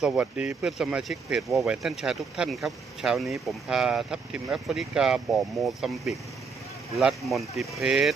สวัสดีเพื่อนสมาชิกเพจวอลแหวนท่านชายทุกท่านครับ เช้านี้ผมพาทัพทิมแอฟริกาบ่อโมซัมบิก รัฐมอนติเพส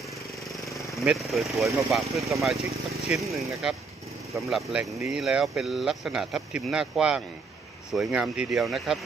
เม็ดสวยๆมาฝากเพื่อนสมาชิกสักชิ้นหนึ่งนะครับสำหรับแหล่งนี้แล้วเป็นลักษณะทับทิมหน้ากว้าง สวยงามทีเดียวนะครับ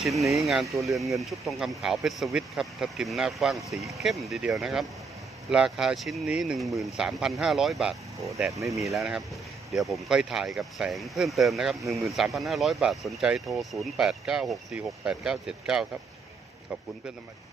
ชิ้นนี้งานตัวเรือนเงินชุดทองคำขาวเพชรสวิตครับทับทิมหน้ากว้างสีเข้มทีเดียวนะครับ ราคาชิ้นนี้ 13,500 บาท โอ้ แดดไม่มีแล้วนะครับ เดี๋ยวผมค่อยถ่ายกับแสงเพิ่มเติมนะครับ 13,500 บาท สนใจโทร 0896468979 ครับ ขอบคุณเพื่อนสมาชิก